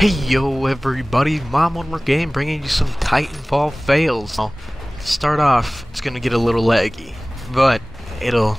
Hey yo everybody, Mom One More Game bringing you some Titanfall fails. Now, start off, it's gonna get a little laggy, but it'll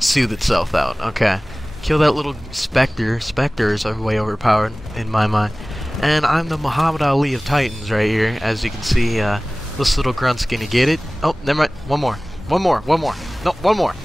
soothe itself out, okay? Kill that little Spectre. Spectres are way overpowered in my mind. And I'm the Muhammad Ali of Titans right here. As you can see, uh, this little grunt's gonna get it. Oh, never mind. One more. One more. One more. No, one more.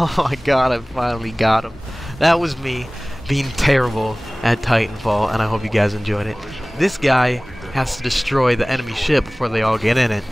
Oh my god, I finally got him. That was me being terrible at Titanfall, and I hope you guys enjoyed it. This guy has to destroy the enemy ship before they all get in it.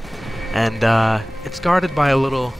And uh, it's guarded by a little...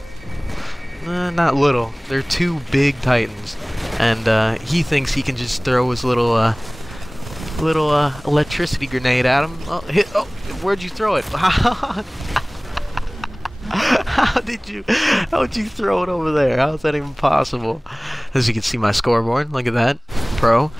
Uh, not little. They're two big Titans. And uh, he thinks he can just throw his little... Uh, little uh, electricity grenade at him. Oh, hit, oh, where'd you throw it? How did you, how did you throw it over there? How is that even possible? As you can see my scoreboard, look at that, pro.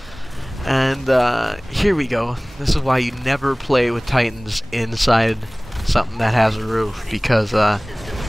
And uh, here we go. This is why you never play with Titans inside something that has a roof, because uh,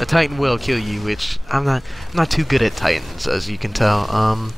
a Titan will kill you, which I'm not, I'm not too good at Titans, as you can tell. Um,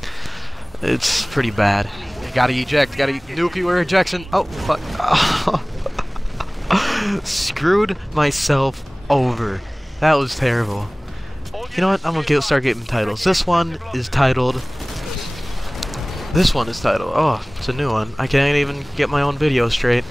it's pretty bad. gotta eject, gotta nuclear ejection. Oh, fuck. Screwed myself over. That was terrible. You know what? I'm gonna get, start getting titles. This one is titled. This one is titled. Oh, it's a new one. I can't even get my own video straight.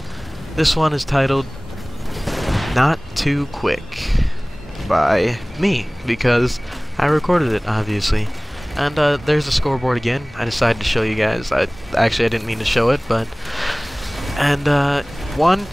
This one is titled Not Too Quick by me because I recorded it, obviously. And uh, there's the scoreboard again. I decided to show you guys. I actually I didn't mean to show it, but and uh, one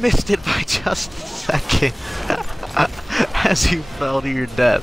missed it by just a second. as you fell to your death.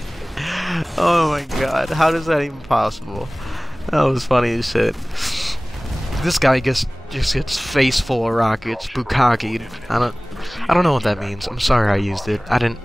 Oh my god, how is that even possible? That was funny as shit. This guy gets just gets face full of rockets, Bukaki. I don't I don't know what that means. I'm sorry I used it. I didn't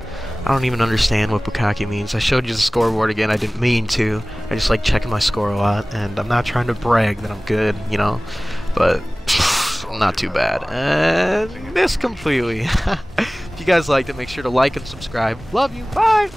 I don't even understand what Bukaki means. I showed you the scoreboard again. I didn't mean to. I just like checking my score a lot and I'm not trying to brag that I'm good, you know. But not too bad. And missed completely. If you guys liked it, make sure to like and subscribe. Love you. Bye.